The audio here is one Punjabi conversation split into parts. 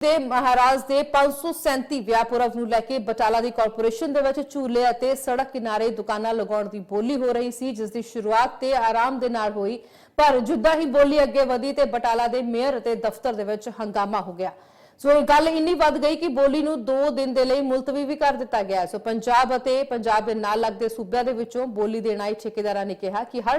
ਦੇ ਮਹਾਰਾਜ ਦੇ 537 ਵਿਆਹ ਪੁਰਬ ਨੂੰ ਲੈ ਕੇ ਬਟਾਲਾ ਦੀ ਕਾਰਪੋਰੇਸ਼ਨ ਦੇ ਵਿੱਚ ਝੂਲੇ ਅਤੇ ਸੜਕ ਕਿਨਾਰੇ ਦੁਕਾਨਾਂ ਲਗਾਉਣ ਦੀ ਬੋਲੀ ਹੋ ਰਹੀ ਸੀ, ਜਿਸ ਦੀ ਸ਼ੁਰੂਆਤ ਤੇ ਆਰਾਮ ਦੇ ਨਾਲ ਹੋਈ, ਪਰ ਜਿੱਦਾਂ ਹੀ ਬੋਲੀ ਅੱਗੇ ਵਧੀ ਤੇ ਬਟਾਲਾ ਦੇ ਮੇਅਰ ਅਤੇ ਦਫ਼ਤਰ ਦੇ ਵਿੱਚ ਹੰਗਾਮਾ ਹੋ ਗਿਆ। ਸੋ ਇਹ ਗੱਲ ਇੰਨੀ ਵੱਧ ਗਈ ਕਿ ਬੋਲੀ ਨੂੰ 2 ਦਿਨ ਦੇ ਲਈ ਮੁਲਤਵੀ ਵੀ ਕਰ ਦਿੱਤਾ ਗਿਆ ਸੋ ਪੰਜਾਬ ਅਤੇ ਪੰਜਾਬ ਦੇ ਨਾਲ ਲੱਗਦੇ ਸੂਬਿਆਂ ਦੇ ਵਿੱਚੋਂ ਬੋਲੀ ਦੇਣ ਆਏ ਠੇਕੇਦਾਰਾਂ ਨੇ ਕਿਹਾ ਕਿ ਹਰ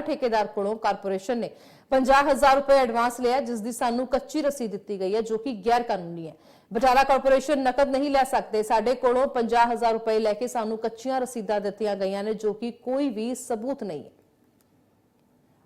ਠੇਕੇਦਾਰ ਕੋਲੋਂ ਕਾਰਪੋਰੇਸ਼ਨ ਨੇ 50000 ਰੁਪਏ ਐਡਵਾਂਸ ਲਿਆ ਜਿਸ ਦੀ ਸਾਨੂੰ ਕੱਚੀ ਰਸੀਦ ਦਿੱਤੀ ਗਈ ਹੈ, ਜੋ ਕਿ ਗੈਰ ਕਾਨੂੰਨੀ ਹੈ। ਬਟਾਲਾ ਕਾਰਪੋਰੇਸ਼ਨ ਨਕਦ ਨਹੀਂ ਲੈ ਸਕਦੇ। ਸਾਡੇ ਕੋਲੋਂ 50000 ਰੁਪਏ ਲੈ ਕੇ ਸਾਨੂੰ ਕੱਚੀਆਂ ਰਸੀਦਾਂ ਦਿੱਤੀਆਂ ਗਈਆਂ ਨੇ, ਜੋ ਕਿ ਕੋਈ ਵੀ ਸਬੂਤ ਨਹੀਂ ਹੈ।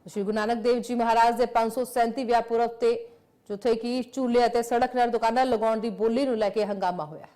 ਸ਼੍ਰੀ ਗੁਰੂ ਨਾਨਕ ਦੇਵ ਜੀ ਮਹਾਰਾਜ ਦੇ 537 ਵਿਆਹ ਪੁਰਬ ਤੇ ਜਿੱਥੇ ਕਿ ਝੂਲੇ ਅਤੇ ਸੜਕ ਨਾਲ ਦੁਕਾਨਾਂ ਲਗਾਉਣ ਦੀ ਬੋਲੀ ਨੂੰ ਲੈ ਕੇ ਹੰਗਾਮਾ ਹੋਇਆ।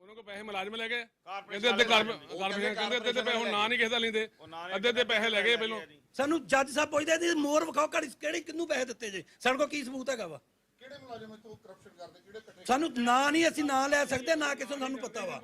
ਉਹਨਾਂ ਕੋ ਪੈਸੇ ਮੁਲਾਜ਼ਮ ਲੈ ਗਏ। ਕਹਿੰਦੇ ਅੱਧੇ ਕਾਰਪੋਰੇਸ਼ਨ ਕਹਿੰਦੇ ਅੱਧੇ ਤੇ ਪੈਸੇ ਹੁਣ ਨਾਂ ਨਹੀਂ ਕਿਸੇ ਦਾ ਲੈਂਦੇ। ਅੱਧੇ ਤੇ ਪੈਸੇ ਲੈ ਗਏ ਪਹਿਲੋਂ। ਸਾਨੂੰ ਜੱਜ ਸਾਹਿਬ ਪੁੱਛਦੇ ਨੇ ਮੋਰ ਵਿਖਾਓ ਘੜੀ ਕਿਹੜੀ ਕਿੰਨੂੰ ਪੈਸੇ ਦਿੱਤੇ ਜੇ? ਸਾਡੇ ਕੋਲ ਕੀ ਸਬੂਤ ਹੈਗਾ ਵਾ? ਕਿਹੜੇ ਮੁਲਾਜ਼ਮ ਤੋਂ ਕਰਪਸ਼ਨ ਕਰਦੇ ਕਿਹੜੇ ਸਾਨੂੰ ਨਾਂ ਨਹੀਂ ਅਸੀਂ ਨਾਂ ਲੈ ਸਕਦੇ ਨਾ ਕਿਸੇ ਨੂੰ ਸਾਨੂੰ ਪਤਾ ਵਾ।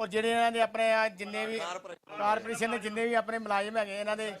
ਔਰ ਜਿਹੜੇ ਇਹਨਾਂ ਦੇ ਆਪਣੇ ਆ ਜਿੰਨੇ ਵੀ ਕਾਰਪੋਰੇਸ਼ਨ ਦੇ ਜਿੰਨੇ ਵੀ ਆਪਣੇ ਮੁਲਾਜ਼ਮ ਹੈਗੇ, ਇਹਨਾਂ ਦੇ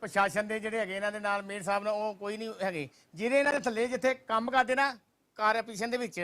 ਪ੍ਰਸ਼ਾਸਨ ਦੇ ਜਿਹੜੇ ਹੈਗੇ, ਇਹਨਾਂ ਦੇ ਨਾਲ ਮੇਅਰ ਸਾਹਿਬ ਨਾਲ ਉਹ ਕੋਈ ਨਹੀਂ ਹੈਗੇ। ਜਿਹੜੇ ਇਹਨਾਂ ਦੇ ਥੱਲੇ ਜਿੱਥੇ ਕੰਮ ਕਰਦੇ ਨਾ ਕਾਰਪੋਰੇਸ਼ਨ ਦੇ ਵਿੱਚ,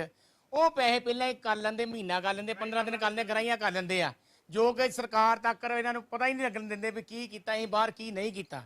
ਉਹ ਪੈਸੇ ਪਹਿਲਾਂ ਹੀ ਕਰ ਲੈਂਦੇ, ਮਹੀਨਾ ਕਰ ਲੈਂਦੇ 15 ਦਿਨ ਕਰ ਲੈਂਦੇ, ਗਰਾਈਆਂ ਕਰ ਲੈਂਦੇ ਆ। ਜੋ ਕਿ ਸਰਕਾਰ ਤੱਕ ਇਹਨਾਂ ਨੂੰ ਪਤਾ ਹੀ ਨਹੀਂ ਲੱਗਣ ਦਿੰਦੇ ਵੀ ਕੀ ਕੀਤਾ, ਅਸੀਂ ਬਾਹਰ ਕੀ ਨਹੀਂ ਕੀਤਾ।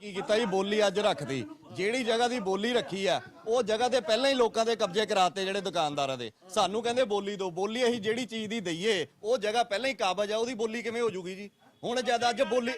ਕੀ ਕੀਤਾ ਜੀ, ਬੋਲੀ ਅੱਜ ਰੱਖਦੀ ਜਿਹੜੀ ਜਗ੍ਹਾ ਦੀ ਬੋਲੀ ਰੱਖੀ ਆ, ਉਹ ਜਗ੍ਹਾ ਤੇ ਪਹਿਲਾਂ ਹੀ ਲੋਕਾਂ ਦੇ ਕਬਜ਼ੇ ਕਰਾਤੇ ਜਿਹੜੇ ਦੁਕਾਨਦਾਰਾਂ ਦੇ। ਸਾਨੂੰ ਕਹਿੰਦੇ ਬੋਲੀ ਦੋ ਬੋਲੀ ਅਸੀਂ ਜਿਹੜੀ ਚੀਜ਼ ਦੀ ਦਈਏ, ਉਹ ਜਗ੍ਹਾ ਪਹਿਲਾਂ ਹੀ ਕਾਬਜ ਆ, ਉਹਦੀ ਬੋਲੀ ਕਿਵੇਂ ਹੋ ਜੂਗੀ ਜੀ? ਹੁਣ ਜਦ ਅੱਜ ਬੋਲੀ,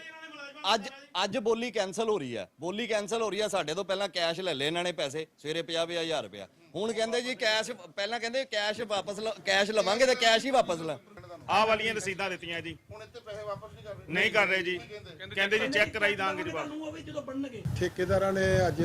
ਅੱਜ ਅੱਜ ਬੋਲੀ ਕੈਨਸਲ ਹੋ ਰਹੀ ਆ। ਬੋਲੀ ਕੈਨਸਲ ਹੋ ਰਹੀ ਆ, ਸਾਡੇ ਤੋਂ ਪਹਿਲਾਂ ਕੈਸ਼ ਲੈ ਲਏ ਇਹਨਾਂ ਨੇ ਪੈਸੇ, ਸਵੇਰੇ 50 ਹਜ਼ਾਰ ਰੁਪਇਆ। ਹੁਣ ਕਹਿੰਦੇ ਜੀ ਕੈਸ਼ ਪਹਿਲਾਂ ਕਹਿੰਦੇ ਕੈਸ਼ ਵਾਪਸ ਲ- ਕੈਸ਼ ਲਵਾਂਗੇ ਤੇ ਕੈਸ਼ ਹੀ ਵਾਪਸ ਲੈ ਆਹ ਵਾਲੀਆਂ ਰਸੀਦਾਂ ਦਿੱਤੀਆਂ ਜੀ। ਹੁਣ ਇੱਥੇ ਪੈਸੇ ਵਾਪਸ ਨਹੀਂ ਕਰ ਰਹੇ। ਨਹੀਂ ਕਰ ਰਹੇ ਜੀ। ਕਹਿੰਦੇ? ਜੀ ਚੈੱਕ ਕਰਾਈ ਦਾਂਗੇ ਜਵਾਬ। ਸਾਨੂੰ ਉਹ ਵੀ ਜਦੋਂ ਬਣਨਗੇ। ਠੇਕੇਦਾਰਾਂ ਨੇ ਅੱਜ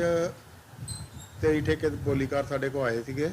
23 ਠੇਕੇ ਬੋਲੀਕਾਰ ਸਾਡੇ ਕੋਲ ਆਏ ਸੀਗੇ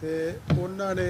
ਤੇ ਉਹਨਾਂ ਨੇ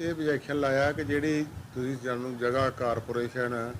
ਇਹ objection ਲਾਇਆ ਕਿ ਜਿਹੜੀ ਤੁਸੀਂ ਸਾਨੂੰ ਜਗ੍ਹਾ ਕਾਰਪੋਰੇਸ਼ਨ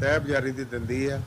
ਤਹਿ ਬਜ਼ਾਰੀ ਦੀ ਦਿੰਦੀ ਆ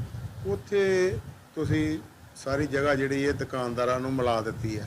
ਉੱਥੇ ਤੁਸੀਂ ਸਾਰੀ ਜਗ੍ਹਾ ਜਿਹੜੀ ਇਹ ਦੁਕਾਨਦਾਰਾਂ ਨੂੰ ਮਿਲਾ ਦਿੱਤੀ ਆ।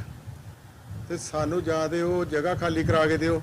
ਤੇ ਸਾਨੂੰ ਜਾਂ ਤੇ ਉਹ ਜਗ੍ਹਾ ਖਾਲੀ ਕਰਾ ਕੇ ਦਿਓ।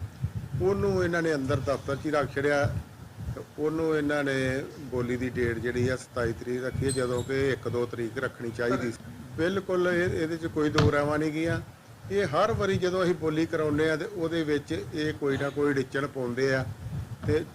ਉਹਨੂੰ ਇਹਨਾਂ ਨੇ ਅੰਦਰ ਦਫ਼ਤਰ 'ਚ ਹੀ ਰੱਖ ਛੜਿਆ ਉਹਨੂੰ ਇਹਨਾਂ ਨੇ ਬੋਲੀ ਦੀ ਡੇਟ ਜਿਹੜੀ ਆ 27 ਤਰੀਕ ਰੱਖੀ ਹੈ ਜਦੋਂ ਕਿ 1-2 ਤਰੀਕ ਰੱਖਣੀ ਚਾਹੀਦੀ ਸੀ। ਬਿਲਕੁਲ ਇਹ- ਇਹਦੇ 'ਚ ਕੋਈ ਦੋ ਰਾਵਾਂ ਨਹੀਂ ਗਈਆਂ। ਇਹ ਹਰ ਵਾਰੀ ਜਦੋਂ ਅਸੀਂ ਬੋਲੀ ਕਰਾਉਂਦੇ ਆ ਤੇ ਉਹਦੇ ਵਿੱਚ ਇਹ ਕੋਈ ਨਾ ਕੋਈ ਡਿੱਚਣ ਪਾਉਂਦੇ ਆ। ਤੇ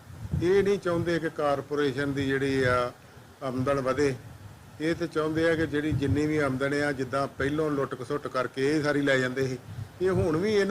ਇਹ ਨਹੀਂ ਚਾਹੁੰਦੇ ਕਿ ਕਾਰਪੋਰੇਸ਼ਨ ਦੀ ਜਿਹੜੀ ਆ, ਆਮਦਨ ਵਧੇ। ਇਹ ਤੇ ਚਾਹੁੰਦੇ ਆ ਕਿ ਜਿਹੜੀ ਜਿੰਨੀ ਵੀ ਆਮਦਨ ਆ, ਜਿੱਦਾਂ ਪਹਿਲੋਂ ਲੁੱਟ ਖਸੁੱਟ ਕਰਕੇ ਇਹ ਸਾਰੀ ਲੈ ਜਾਂਦੇ ਸੀ। ਇਹ ਹੁਣ ਵੀ ਇਹਨਾਂ